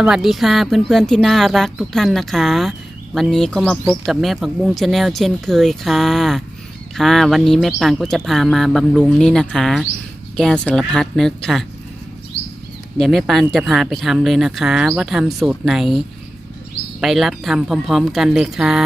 สวัสดีค่ะเพื่อนๆที่น่ารักทุกท่านนะคะ วันนี้ก็มาพบกับแม่ผักบุ้งชาแนลเช่นเคยค่ะ ค่ะ วันนี้แม่ปังก็จะพามาบำรุงนี่นะคะ แก้วสารพัดนึกค่ะ เดี๋ยวแม่ปันจะพาไปทำเลยนะคะ ว่าทำสูตรไหน ไปรับทำพร้อม ๆ กันเลยค่ะ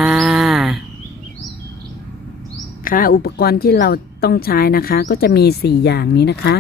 ค่ะอุปกรณ์ที่เราต้องใช้นะคะ ก็จะมี 4 อย่างนี้นะคะ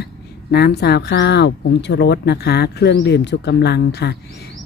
น้ำซาวข้าวผงชูรสนะคะ เครื่องดื่มชูกำลังค่ะ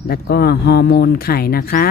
แล้วก็ฮอร์โมนไข่นะคะ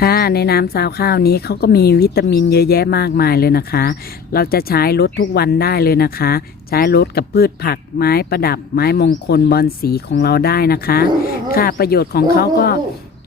ค่ะในน้ำซาวข้าวนี้เขาก็มีวิตามินเยอะแยะมากมายเลยนะคะ เราจะใช้ลดทุกวันได้เลยนะคะ ใช้ลดกับพืชผักไม้ประดับไม้มงคลบอนสีของเราได้นะคะ ค่ะประโยชน์ของเขาก็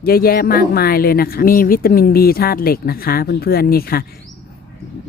เยอะแยะมากมายเลยนะคะ มีวิตามินบีธาตุเหล็กนะคะ เพื่อนๆนี่ค่ะ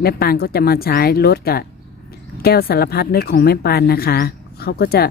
แม่ปานก็จะมาใช้ลดกับ แก้วสารพัดนึกของแม่ปานนะคะ เขาก็จะ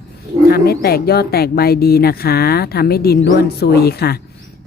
ทำให้แตกยอดแตกใบดีนะคะทำให้ดินร่วนซุยค่ะ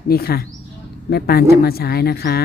นี่ค่ะ แม่ปานจะมาใช้นะคะ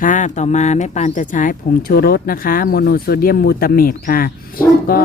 ค่ะต่อมาแม่ปานจะใช้ผงชูรสนะคะ โมโนโซเดียมมูตาเมตค่ะ ก็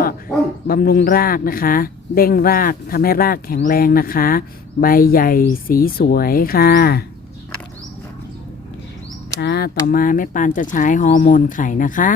บำรุงรากนะคะ เด้งรากทำให้รากแข็งแรงนะคะ ใบใหญ่สีสวยค่ะค่ะ ต่อมาแม่ปานจะใช้ฮอร์โมนไข่นะคะ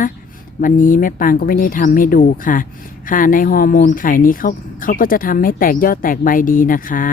วันนี้แม่ปางก็ไม่ได้ทำให้ดูค่ะ ค่ะในฮอร์โมนไข่นี้เขาเขาก็จะทำให้แตกยอดแตกใบดีนะคะ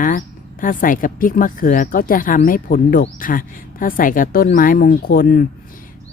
ถ้าใส่กับพริกมะเขือก็จะทำให้ผลดกค่ะ ถ้าใส่กับต้นไม้มงคล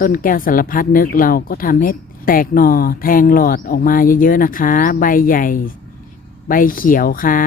ต้นแก้วสารพัดนึกเราก็ทำให้แตกหน่อแทงหลอดออกมาเยอะๆนะคะ ใบใหญ่ ใบเขียวค่ะ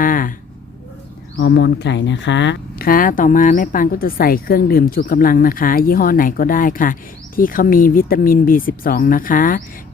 ฮอร์โมนไข่นะคะ ค่ะ ต่อมาแม่ปางก็จะใส่เครื่องดื่มชูกำลังนะคะ ยี่ห้อไหนก็ได้ค่ะ ที่เขามีวิตามิน B12 นะคะ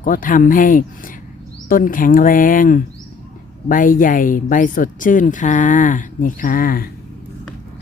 ก็ทำให้ต้นแข็งแรง ใบใหญ่ ใบสดชื่นค่ะ นี่ค่ะ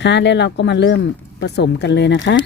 ค่ะแล้วเราก็มาเริ่มผสมกันเลยนะคะ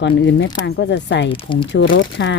ก่อนอื่นแม่ปางก็จะใส่ผงชูรสค่ะ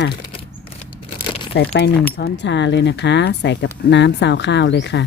ใส่ไปหนึ่งช้อนชาเลยนะคะ ใส่กับน้ำซาวข้าวเลยค่ะ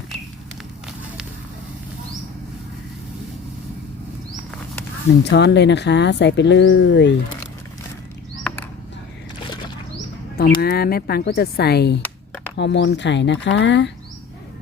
หนึ่งช้อนเลยนะคะ ใส่ไปเลย ต่อมาแม่ปังก็จะใส่ฮอร์โมนไข่นะคะ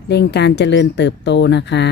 เร่งการเจริญเติบโตนะคะ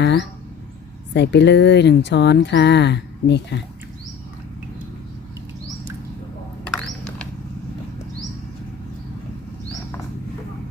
ใส่ไปเลยหนึ่งช้อนค่ะ นี่ค่ะ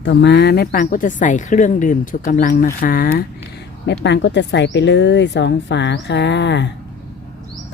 ต่อมาแม่ปางก็จะใส่เครื่องดื่มชูกำลังนะคะ แม่ปางก็จะใส่ไปเลยสองฝาค่ะ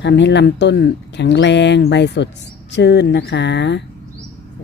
ทำให้ลำต้นแข็งแรงใบสดชื่นนะคะ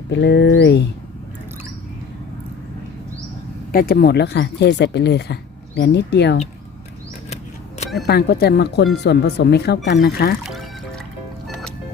ไปเลยกล้จะหมดแล้วค่ะ เทใส่ไปเลยค่ะ เหลือนิดเดียวแม่ปางก็จะมาคนส่วนผสมให้เข้ากันนะคะ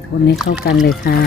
คนให้เข้ากันเลยค่ะ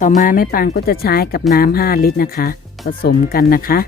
ต่อมาแม่ปางก็จะใช้กับน้ำห้าลิตรนะคะ ผสมกันนะคะ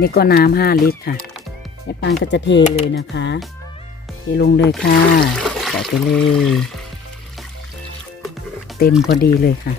นี่ก็น้ำห้าลิตรค่ะแม่ปางก็จะเทเลยนะคะ เทลงเลยค่ะใส่ไปเลย เต็มพอดีเลยค่ะ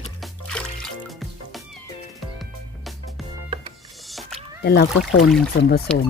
แล้วเราก็คนส่วนผสม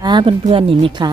ค่ะเพื่อนๆเห็นไหมคะ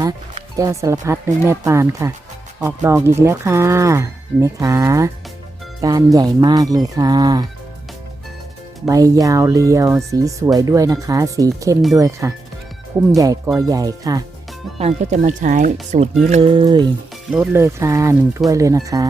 แก้วสารพัดนึกแม่ปานค่ะ ออกดอกอีกแล้วค่ะเห็นไหมคะการใหญ่มากเลยค่ะ ใบยาวเรียว สีสวยด้วยนะคะ สีเข้มด้วยค่ะ พุ่มใหญ่กอใหญ่ค่ะแม่ปางก็จะมาใช้สูตรนี้เลยลดเลยค่ะหนึ่งถ้วยเลยนะคะ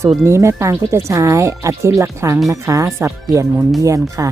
สูตรนี้แม่ปางก็จะใช้อาทิตย์ละครั้งนะคะ สับเปลี่ยนหมุนเวียนค่ะ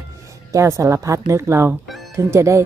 แก้วสารพัดนึกเรา ถึงจะได้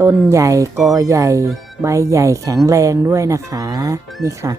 ต้นใหญ่กอใหญ่ ใบใหญ่แข็งแรงด้วยนะคะ นี่ค่ะ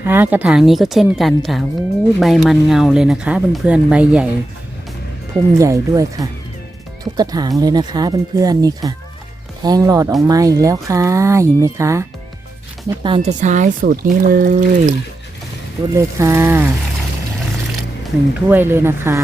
ค่ะกระถางนี้ก็เช่นกันค่ะอู้ใบมันเงาเลยนะคะเพื่อนๆใบใหญ่ พุ่มใหญ่ด้วยค่ะ ทุกกระถางเลยนะคะเพื่อนๆนี่ค่ะ แทงหลอดออกมาอีกแล้วค่ะเห็นไหมคะแม่ปานจะใช้สูตรนี้เลยรูดเลยค่ะหนึ่งถ้วยเลยนะคะ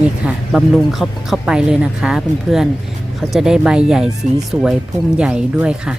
นี่ค่ะบำรุงเข้าเข้าไปเลยนะคะเพื่อนๆเขาจะได้ใบใหญ่สีสวยพุ่มใหญ่ด้วยค่ะ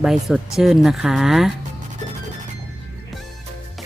ใบสดชื่นนะคะ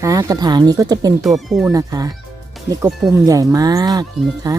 ค่ะกระถางนี้ก็จะเป็นตัวผู้นะคะ นี่ก็ปุ่มใหญ่มากเห็นไหมคะ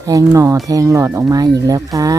แทงหน่อแทงหลอดออกมาอีกแล้วค่ะ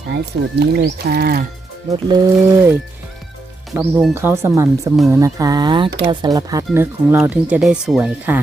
ใช้สูตรนี้เลยค่ะ ลดเลยบำรุงเขาสม่ำเสมอนะคะ แก้วสารพัดนึกของเราถึงจะได้สวยค่ะ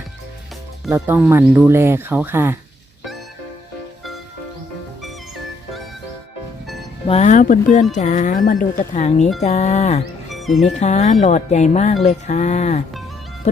เราต้องหมั่นดูแลเขาค่ะ ว้าวเพื่อนๆจ้ามาดูกระถางนี้จ้าเห็นไหมคะหลอดใหญ่มากเลยค่ะ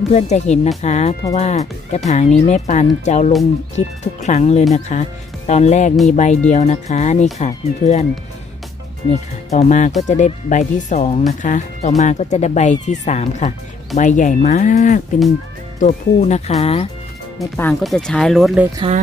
เพื่อนๆจะเห็นนะคะ เพราะว่ากระถางนี้แม่ปันจะเอาลงคลิปทุกครั้งเลยนะคะ ตอนแรกมีใบเดียวนะคะนี่ค่ะเพื่อนๆนี่ค่ะ ต่อมาก็จะได้ใบที่สองนะคะ ต่อมาก็จะได้ใบที่สามค่ะ ใบใหญ่มากเป็นตัวผู้นะคะแม่ปางก็จะใช้รถเลยค่ะ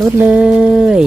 รถเลย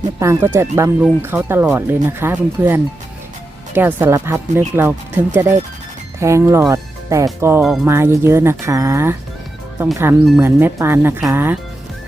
แม่ปางก็จะบำรุงเขาตลอดเลยนะคะเพื่อนๆ ก้วสารพัดนึกเราถึงจะได้แทงหลอดแตกกอออกมาเยอะๆนะคะ ต้องทำเหมือนแม่ปานนะคะ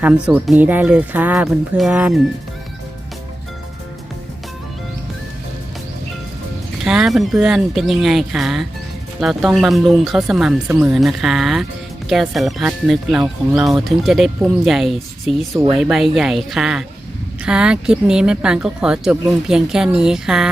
ทำสูตรนี้ได้เลยค่ะเพื่อนๆค่ะเพื่อนๆเป็นยังไงคะเราต้องบำรุงเขาสม่ำเสมอนะคะ แก้วสารพัดนึกเราของเราถึงจะได้พุ่มใหญ่สีสวยใบใหญ่ค่ะค่ะคลิปนี้แม่ปางก็ขอจบลงเพียงแค่นี้ค่ะ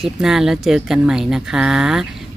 คลิปหน้าแล้วเจอกันใหม่นะคะ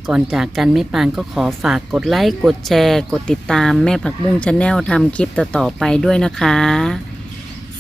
ก่อนจากกันแม่ปางก็ขอฝากกดไลค์กดแชร์ กดติดตามแม่ผักบุ้งชาแนลทำคลิปต่อๆไปด้วยนะคะ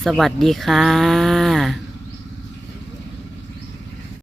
สวัสดีค่ะ